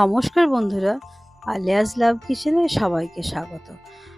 নমস্কার বন্ধুরা আলিয়াজ লাভ কিচেনে সবাইকে স্বাগত।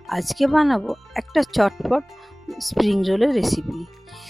আজকে বানাবো একটা চটপট স্প্রিং রোলের রেসিপি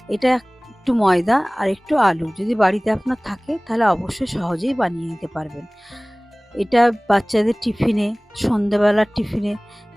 এটা একটু ময়দা আর একটু আলু। যদি বাড়িতে আপনার থাকে, তাহলে অবশ্যই সহজেই বানিয়ে নিতে পারবেন। এটা বাচ্চাদের টিফিনে, সন্ধ্যাবেলার টিফিনে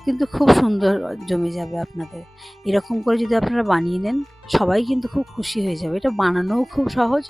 কিন্তু খুব সুন্দর জমে যাবে আপনাদের। এরকম করে যদি আপনারা বানিয়ে নেন, সবাই কিন্তু খুব খুশি হয়ে যাবে। এটা বানানোও খুব সহজ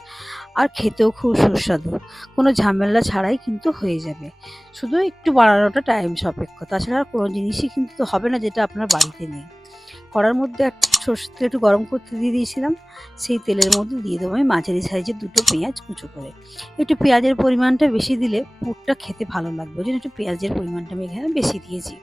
আর খেতেও খুব সুস্বাদু। কোনো ঝামেলা ছাড়াই কিন্তু হয়ে যাবে। শুধু একটু বানানোটা টাইম সাপেক্ষ। তাছাড়া কোনো জিনিসই কিন্তু হবে না যেটা আপনার বাড়িতে নেই। কড়ার মধ্যে এক সর্ষের একটু গরম করতে দিয়ে দিয়েছিলাম, সেই তেলের মধ্যে দিয়ে দেবো আমি মাঝারি সাইজের দুটো পেঁয়াজ কুচো করে। একটু পেঁয়াজের পরিমাণটা বেশি দিলে পুরটা খেতে ভালো লাগবে, ওই জন্য একটু পেঁয়াজের পরিমাণটা আমি এখানে বেশি দিয়েছি।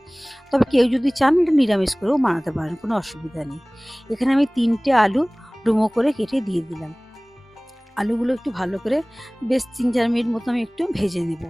তবে কেউ যদি চান এটা নিরামিষ করেও বানাতে পারেন, কোনো অসুবিধা নেই। এখানে আমি তিনটে আলু ডুমো করে কেটে দিয়ে দিলাম। আলুগুলো একটু ভালো করে বেশ তিন চার মিনিট মতো আমি একটু ভেজে নেব।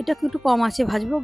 এটা একটু কম আছে ভাজবো।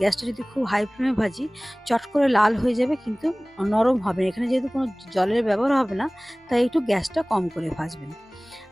গ্যাসটা যদি খুব হাই ফ্লেমে ভাজি, চট করে লাল হয়ে যাবে কিন্তু নরম হবে না। এখানে যেহেতু কোনো জলের ব্যবহার হবে না, তাই একটু গ্যাসটা কম করে ভাজবেন।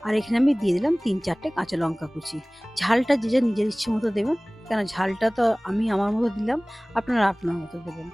আর এখানে আমি দিয়ে দিলাম তিন চারটে কাঁচা লঙ্কা কুচি। ঝালটা যে যা নিজের ইচ্ছে মতো দেবেন, কেন ঝালটা তো আমি আমার মতো দিলাম, আপনারা আপনার মতো দেবেন।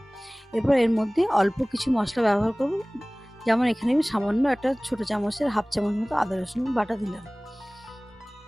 এরপর এর মধ্যে অল্প কিছু মশলা ব্যবহার করব। যেমন এখানে আমি সামান্য একটা ছোটো চামচের হাফ চামচ মতো আদা রসুন বাটা দিলাম।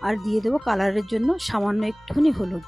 আর দিয়ে দেবো কালারের জন্য সামান্য একটুখানি হলুদ।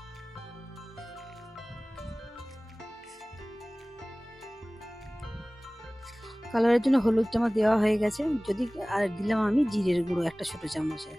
কালারের জন্য হলুদটা আমার দেওয়া হয়ে গেছে। যদি আর দিলাম আমি জিরের গুঁড়ো, একটা ছোটো চামচে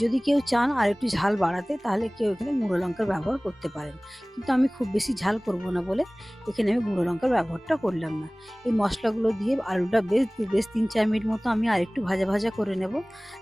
যদি কেউ চান আর একটু ঝাল বাড়াতে, তাহলে কেউ এখানে গুঁড়ো লঙ্কার ব্যবহার করতে পারেন। কিন্তু আমি খুব বেশি ঝাল করব না বলে এখানে আমি গুঁড়ো লঙ্কার ব্যবহারটা করলাম না। এই মশলাগুলো দিয়ে আলুটা বেশ বেশ তিন চার মিনিট মতো আমি আর একটু ভাজা ভাজা করে নেব।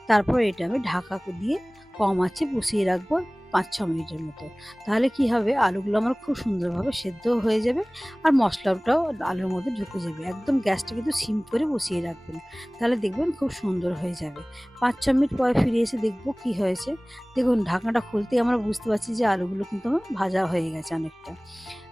তারপর এটা আমি ঢাকা দিয়ে কম আছে বসিয়ে রাখব। পাঁচ ছ মিনিটের মতো। তাহলে কি হবে? আলুগুলো আমার খুব সুন্দরভাবে সেদ্ধ হয়ে যাবে আর মশলাটাও আলুর মধ্যে ঢুকে যাবে। একদম গ্যাসটা কিন্তু সিম করে বসিয়ে রাখবেন। তাহলে দেখবেন খুব সুন্দর হয়ে যাবে। পাঁচ ছ মিনিট পরে ফিরে এসে দেখব কি হয়েছে। দেখুন, ঢাকনাটা খুলতেই আমরা বুঝতে পারছি যে আলুগুলো কিন্তু আমার ভাজা হয়ে গেছে অনেকটা।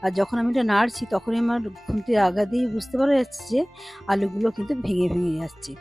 আর যখন আমি এটা নাড়ছি, তখনই আমার খুন্তির আগা দিয়ে বুঝতে পারা যাচ্ছে যে আলুগুলো কিন্তু ভেঙে ভেঙে যাচ্ছে।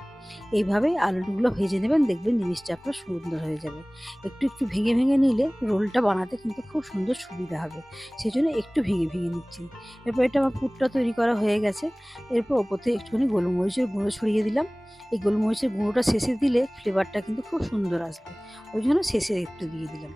এইভাবে আলুগুলো ভেজে নেবেন, দেখবেন জিনিসটা আপনার সুন্দর হয়ে যাবে। একটু একটু ভেঙে ভেঙে নিলে রোলটা বানাতে কিন্তু খুব সুন্দর সুবিধা হবে। সেই জন্য একটু ভেঙে ভেঙে নিচ্ছি। এরপর এটা আমার পুরটা তৈরি করা হয়ে গেছে। এরপর ওপর থেকে একটুখানি গোলমরিচের গুঁড়ো ছড়িয়ে দিলাম। এই গোলমরিচের গুঁড়োটা শেষে দিলে ফ্লেভারটা কিন্তু খুব সুন্দর আসবে। ওই জন্য শেষে একটু দিয়ে দিলাম।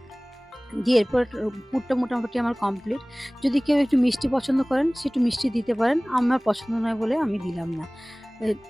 দিয়ে এরপর পুরটা মোটামুটি আমার কমপ্লিট যদি কেউ একটু মিষ্টি পছন্দ করেন, সে একটু মিষ্টি দিতে পারেন। আমার পছন্দ নয় বলে আমি দিলাম না।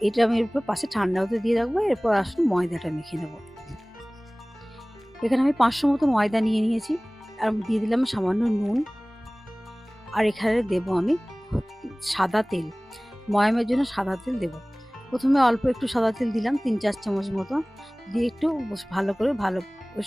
এটা আমি এরপর পাশে ঠান্ডা হতে দিয়ে রাখব, এরপর আসুন ময়দাটা মেখে নেব। এখানে আমি পাঁচশো মতো ময়দা নিয়ে নিয়েছি, আর দিয়ে দিলাম সামান্য নুন। আর এখানে দেব আমি সাদা তেল। ময়ামের জন্য সাদা তেল দেব। প্রথমে অল্প একটু সাদা তেল দিলাম, তিন চার চামচ মতো। দিয়ে একটু ভালো করে, ভালো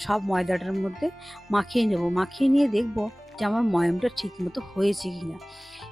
সব ময়দাটার মধ্যে মাখিয়ে নেব। মাখিয়ে নিয়ে দেখব যে আমার ময়মটা ঠিকমতো হয়েছে কি না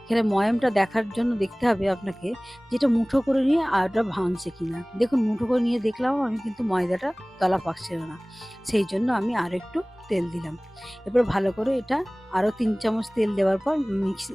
এখানে ময়মটা দেখার জন্য দেখতে হবে আপনাকে যেটা মুঠো করে নিয়ে আর ওটা ভাঙছে কি না দেখুন, মুঠো করে নিয়ে দেখলাম আমি কিন্তু ময়দাটা তলা পাকছিল না। সেই জন্য আমি আর একটু তেল দিলাম। এরপর ভালো করে এটা আরও তিন চামচ তেল দেওয়ার পর মিক্সি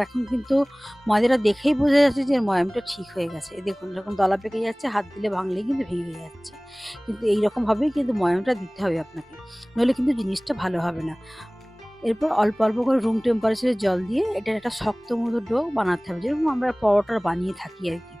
এখন কিন্তু ময়দাটা দেখেই বোঝা যাচ্ছে যে ময়ামটা ঠিক হয়ে গেছে। দেখুন, যখন দলা পেকে যাচ্ছে, হাত দিলে ভাঙলেই কিন্তু ভেঙে যাচ্ছে। কিন্তু এইরকমভাবেই কিন্তু ময়ামটা দিতে হবে আপনাকে। নইলে কিন্তু জিনিসটা ভালো হবে না। এরপর অল্প অল্প করে রুম টেম্পারেচারে জল দিয়ে এটার একটা শক্ত মতো ডো বানাতে হবে। যেরকম আমরা পরোটার বানিয়ে থাকি আর কি।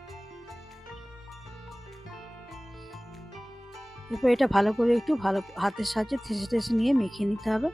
এরপর এটা ভালো করে একটু ভালো হাতের সাহায্যে থেসে ঠেসে নিয়ে মেখে নিতে হবে।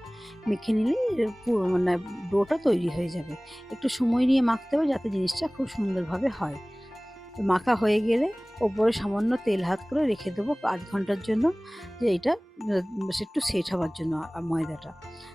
মেখে নিলে মানে ডোটা তৈরি হয়ে যাবে। একটু সময় নিয়ে মাখতে হবে যাতে জিনিসটা খুব সুন্দরভাবে হয়। মাখা হয়ে গেলে ওপরে সামান্য তেল হাত করে রেখে দেবো আধ ঘণ্টার জন্য যে এটা একটু সেট হওয়ার জন্য ময়দাটা।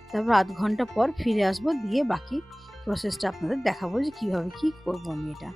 তারপর আধ ঘণ্টা পর ফিরে আসব দিয়ে বাকি প্রসেসটা আপনাদের দেখাবো যে কীভাবে কী করব আমি এটা।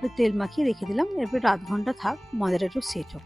তো তেল মাখিয়ে রেখে দিলাম, এরপর আধ ঘণ্টা থাক, ময়দাটা একটু সেট হোক।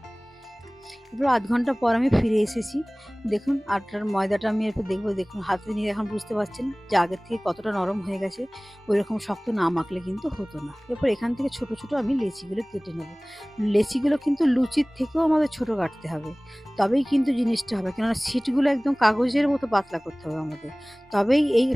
এরপর আধ ঘণ্টা পর আমি ফিরে এসেছি। দেখুন, আটার ময়দাটা আমি এরপর দেখব। দেখুন, হাতে নিয়ে এখন বুঝতে পারছেন যে আগের থেকে কতটা নরম হয়ে গেছে। ওই রকম শক্ত না মাখলে কিন্তু হতো না। এরপর এখান থেকে ছোট ছোট আমি লেচিগুলো কেটে নেব। লেচিগুলো কিন্তু লুচির থেকেও আমাদের ছোট কাটতে হবে। তবেই কিন্তু জিনিসটা হবে। কেননা সিটগুলো একদম কাগজের মতো পাতলা করতে হবে আমাদের। তবেই এই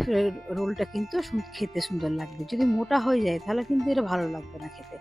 রোলটা কিন্তু খেতে সুন্দর লাগবে। যদি মোটা হয়ে যায়, তাহলে কিন্তু এটা ভালো লাগবে না খেতে।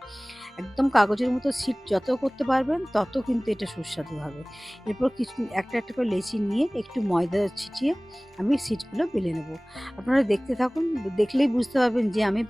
একদম কাগজের মতো সিট যত করতে পারবেন, তত কিন্তু এটা সুস্বাদু সুস্বাদু হবে। এরপর কিছু, একটা একটা করে লেচি নিয়ে একটু ময়দা ছিটিয়ে আমি সিটগুলো বেলে নেব। আপনারা দেখতে থাকুন, দেখলেই বুঝতে পারবেন যে আমি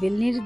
বেলনির,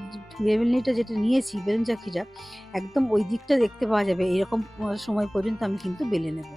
বেলনিটা যেটা নিয়েছি, বেলুন চাকিটা, একদম ওই দিকটা দেখতে পাওয়া যাবে। এরকম সময় পর্যন্ত আমি কিন্তু বেলে নেব।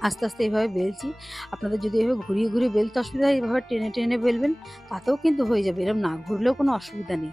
আস্তে আস্তে এইভাবে বেলছি। আপনাদের যদি এভাবে ঘুরিয়ে ঘুরিয়ে বেলতে অসুবিধা হয় এইভাবে টেনে টেনে বেলবেন, তাতেও কিন্তু হয়ে যাবে। এরকম না ঘুরলেও কোনো অসুবিধা নেই।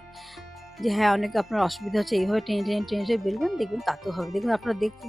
যে হ্যাঁ অনেক আপনার অসুবিধা হচ্ছে, এইভাবে টেনে টেনে টেনে টেনে বেলবেন দেখবেন তাতেও হবে। দেখুন, আপনারা দেখতে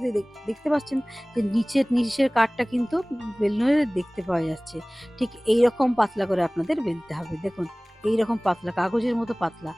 দেখতে পাচ্ছেন যে নিচের নিচের কাঠটা কিন্তু বেলনের দেখতে পাওয়া যাচ্ছে। ঠিক এই রকম পাতলা করে আপনাদের বেলতে হবে। দেখুন এই রকম পাতলা, কাগজের মতো পাতলা।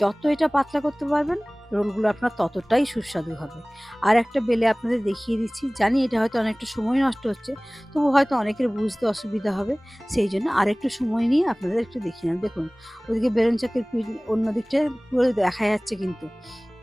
যত এটা পাতলা করতে পারবেন রোলগুলো আপনার ততটাই সুস্বাদু হবে। আর একটা বেলে আপনাদের দেখিয়ে দিচ্ছি। জানি এটা হয়তো অনেকটা সময় নষ্ট হচ্ছে, তবু হয়তো অনেকের বুঝতে অসুবিধা হবে, সেই জন্য আরেকটু সময় নিয়ে আপনাদের একটু দেখিয়ে নেন। দেখুন, ওদিকে বেলুন চাকের পিঠ অন্য দিকটা পুরো দেখা যাচ্ছে কিন্তু।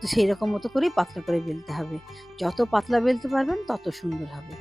তো সেই রকম মতো করেই পাতলা করে বেলতে হবে। যত পাতলা বেলতে পারবেন তত সুন্দর হবে।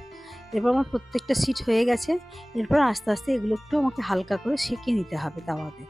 এরপর আমার প্রত্যেকটা সিট হয়ে গেছে। এরপর আস্তে আস্তে এগুলো একটু আমাকে হালকা করে সেঁকে নিতে হবে তাওয়াতে।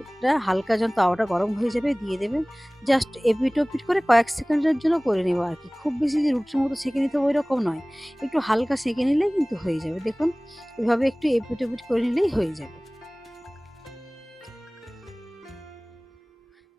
এটা হালকা যখন তাওয়াটা গরম হয়ে যাবে দিয়ে দেবেন। জাস্ট এপিট ওপিট করে কয়েক সেকেন্ডের জন্য করে নেব আর কি। খুব বেশি যে রুটির মতো সেঁকে নিতে হবে ওই রকম নয়। একটু হালকা সেঁকে নিলেই কিন্তু হয়ে যাবে। দেখুন, এভাবে একটু এপিট ওপিট করে নিলেই হয়ে যাবে।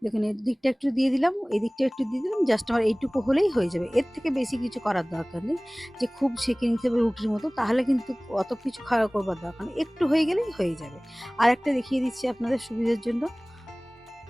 দেখুন এর দিকটা একটু দিয়ে দিলাম, এই দিকটা একটু দিয়ে দিলাম জাস্ট আমার এইটুকু হলেই হয়ে যাবে। এর থেকে বেশি কিছু করার দরকার নেই। যে খুব সেঁকে নিতে হবে রুটির মতো, তাহলে কিন্তু অত কিছু খাওয়া করবার দরকার নেই। একটু হয়ে গেলেই হয়ে যাবে। আর একটা দেখিয়ে দিচ্ছি আপনাদের সুবিধার জন্য।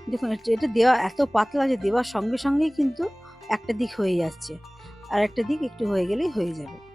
দেখুন এটা দেওয়া এত পাতলা যে দেওয়ার সঙ্গে সঙ্গেই কিন্তু একটা দিক হয়ে যাচ্ছে। আর একটা দিক একটু হয়ে গেলেই হয়ে যাবে।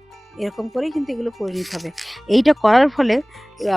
এরকম করেই কিন্তু এগুলো করে নিতে হবে। এইটা করার ফলে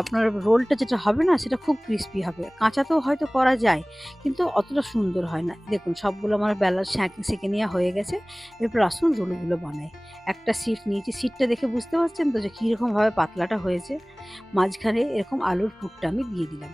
আপনার রোলটা যেটা হবে না, সেটা খুব ক্রিস্পি হবে। কাঁচাতেও হয়তো করা যায়, কিন্তু অতটা সুন্দর হয় না। দেখুন, সবগুলো আমার বেলা সেঁকে নেওয়া হয়ে গেছে। এরপর আসুন রোলগুলো বানাই। একটা সিট নিয়েছি। সিটটা দেখে বুঝতে পারছেন তো যে কীরকমভাবে পাতলাটা হয়েছে। মাঝখানে এরকম আলুর পুরটা আমি দিয়ে দিলাম।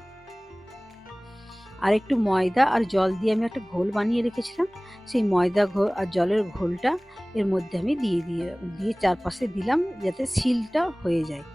আর একটু ময়দা আর জল দিয়ে আমি একটা ঘোল বানিয়ে রেখেছিলাম। সেই ময়দা ঘোল আর জলের ঘোলটা এর মধ্যে আমি দিয়ে দিয়ে দিয়ে চারপাশে দিলাম যাতে সিলটা হয়ে যায়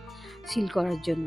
সিল করার জন্য।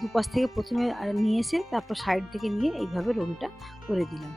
দুপাশ থেকে প্রথমে নিয়ে এসে তারপর সাইড থেকে নিয়ে এইভাবে রোলটা করে দিলাম।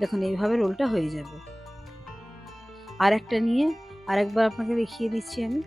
দেখুন, এইভাবে রোলটা হয়ে যাবে। আর একটা নিয়ে আরেকবার আপনাকে দেখিয়ে দিচ্ছি আমি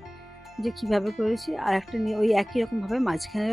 যে কীভাবে করেছি। আর একটা নিয়ে ওই একই রকমভাবে মাঝখানে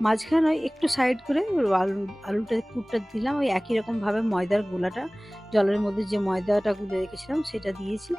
মাঝখানে একটু সাইড করে আলু, আলুটা, পুরটা দিলাম। ওই একই রকমভাবে ময়দার গোলাটা, জলের মধ্যে যে ময়দাটা গুলে রেখেছিলাম, সেটা দিয়েছি।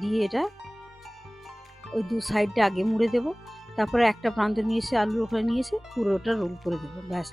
দিয়ে এটা ওই দু সাইডটা আগে মুড়ে দেবো। তারপরে একটা প্রান্ত নিয়ে এসে আলুর ওখানে নিয়ে এসে পুরোটা রোল করে দেবো। ব্যাস,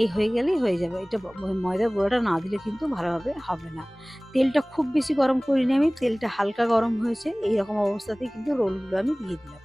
এই হয়ে গেলেই হয়ে যাবে। এটা ময়দার গোড়াটা না দিলে কিন্তু ভালোভাবে হবে না। তেলটা খুব বেশি গরম করিনি আমি, তেলটা হালকা গরম হয়েছে এই রকম অবস্থাতেই কিন্তু রোলগুলো আমি দিয়ে দিলাম।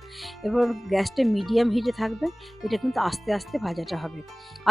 এবার গ্যাসটা মিডিয়াম হিটে থাকবে, এটা কিন্তু আস্তে আস্তে ভাজাটা হবে।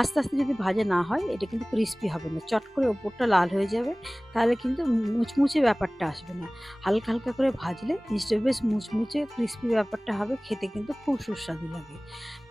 আস্তে আস্তে যদি ভাজা না হয়, এটা কিন্তু ক্রিস্পি হবে না। চট করে ওপরটা লাল হয়ে যাবে, তাহলে কিন্তু মুচমুচে ব্যাপারটা আসবে না। হালকা হালকা করে ভাজলে, জিনিসটা বেশ মুচমুচে ক্রিস্পি ব্যাপারটা হবে, খেতে কিন্তু খুব সুস্বাদু লাগে।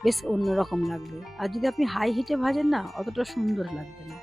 বেশ অন্যরকম লাগবে। আর যদি আপনি হাই হিটে ভাজেন না, অতটা সুন্দর লাগবে না।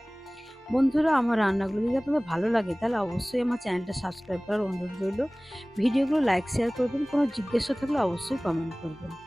বন্ধুরা, আমার রান্নাগুলো যদি আপনাদের ভালো লাগে, তাহলে অবশ্যই আমার চ্যানেলটা সাবস্ক্রাইব করার অনুরোধ রইল। ভিডিওগুলো লাইক শেয়ার করবেন। কোনো জিজ্ঞাসা থাকলে অবশ্যই কমেন্ট করবেন।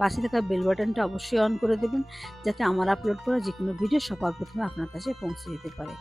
পাশে থাকা বেল বাটনটা অবশ্যই অন করে দেবেন, যাতে আমার আপলোড করা যে কোনো ভিডিও সবার প্রথমে আপনার কাছে পৌঁছে যেতে পারে।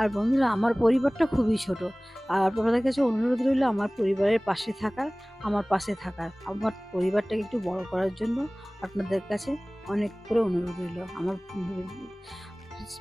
আর বন্ধুরা, আমার পরিবারটা খুবই ছোট। আর আপনাদের কাছে অনুরোধ রইল আমার পরিবারের পাশে থাকার, আমার পাশে থাকার। আমার পরিবারটাকে একটু বড় করার জন্য আপনাদের কাছে অনেক করে অনুরোধ রইল। আমার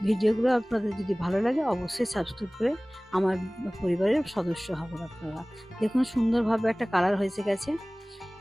ভিডিওগুলো আপনাদের যদি ভালো লাগে, অবশ্যই সাবস্ক্রাইব করে আমার পরিবারের সদস্য হবেন আপনারা। দেখুন, সুন্দরভাবে একটা কালার হয়েছে গেছে।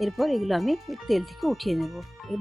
এরপর এগুলো আমি তেল থেকে উঠিয়ে নেব।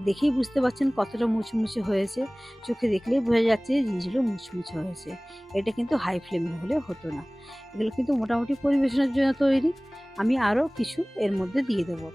দেখেই বুঝতে পারছেন কতটা মুচমুচে হয়েছে। চোখে দেখলেই বোঝা যাচ্ছে যে জিনিসগুলো মুচমুচে হয়েছে। এটা কিন্তু হাই ফ্লেমে হলে হতো না। এগুলো কিন্তু মোটামুটি পরিবেশনের জন্য তৈরি। আমি আরও কিছু এর মধ্যে দিয়ে দেবো।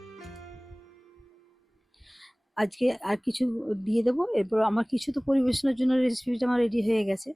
আজকে আর কিছু দিয়ে দেবো। এরপর আমার কিছু তো পরিবেশনের জন্য রেসিপিটা আমার রেডি হয়ে গেছে।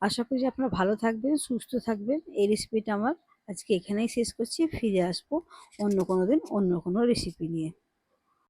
আশা করি আপনারা ভালো থাকবেন, সুস্থ থাকবেন। এই রেসিপিটা আমার আজকে এখানেই শেষ করছি। ফিরে আসব অন্য কোনো দিন অন্য কোনো রেসিপি নিয়ে।